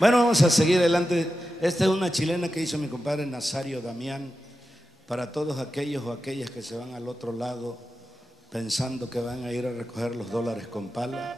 Bueno, vamos a seguir adelante. Esta es una chilena que hizo mi compadre Nazario Damián para todos aquellos o aquellas que se van al otro lado pensando que van a ir a recoger los dólares con pala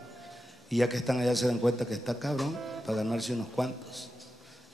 y ya que están allá se dan cuenta que está cabrón para ganarse unos cuantos.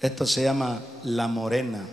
Esto se llama La Morena.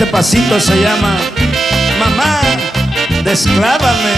Este pasito se llama Mamá, desclávame.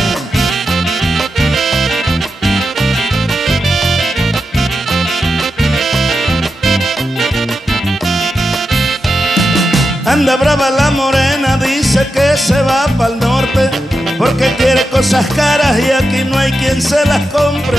Anda brava la morena, dice que se va para el norte porque quiere cosas caras y aquí no hay quien se las compre.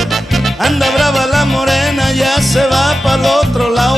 Anda brava la morena, ya se va para el otro lado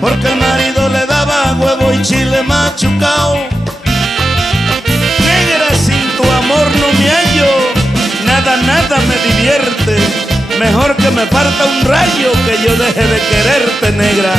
porque el marido le daba huevo y chile machucao. Me parta un rayo que yo deje de quererte, negra.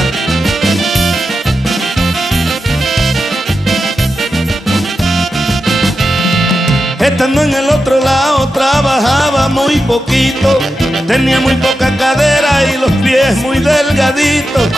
Estando en el otro lado trabajaba muy poquito, tenía muy poca cadera y los pies muy delgaditos.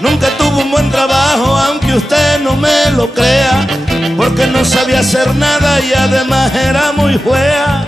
Nunca tuvo un buen trabajo, aunque usted no me lo crea, porque no sabía hacer nada y además era muy fea.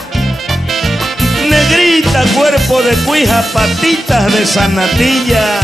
Negrita, cuerpo de cuija, patitas de sanatilla.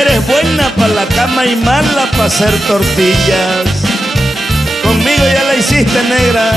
Eres buena para la cama y mala para hacer tortillas. Conmigo ya la hiciste negra.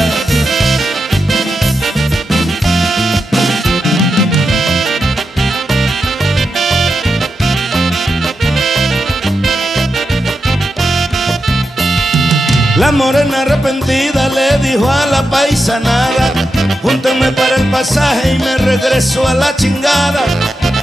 La morena arrepentida le dijo a la paisanada, júntenme para el pasaje y me regreso a la chingada.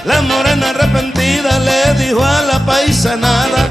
La morena arrepentida le dijo a la paisanada,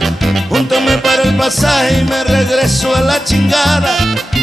júntenme para el pasaje y me regreso a la chingada.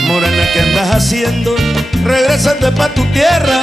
Morena, ¿qué andas haciendo? Regrésate pa' tu tierra,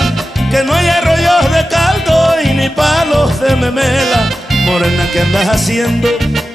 que no hay arroyos de caldo y ni palos de memela. Morena, ¿qué andas haciendo?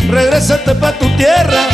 Regrésate pa' tu tierra,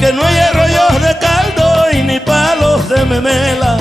que no hay arroyos de caldo y ni palos de memela.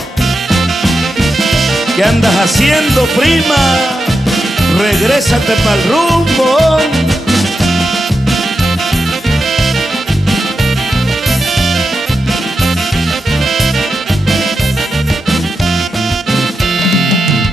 ¿Qué andas haciendo, prima? Regrésate pa'l rumbo.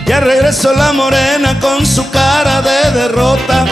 Ya regresó la morena con su cara de derrota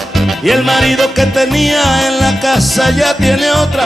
y el marido que tenía en la casa ya tiene otra.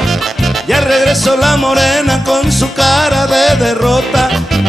Ya regresó la morena con su cara de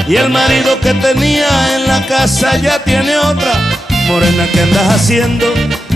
y el marido que tenía en la casa ya tiene otra. Morena, ¿qué andas haciendo?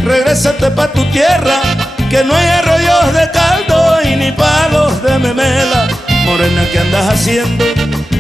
Regrésate pa' tu tierra, que no hay arroyos de caldo y ni palos de memela. Morena, ¿qué andas haciendo?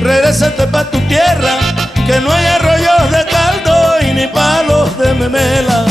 Regrésate pa' tu tierra, que no hay arroyos de caldo y ni palos de memela.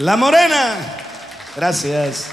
La Morena. Gracias.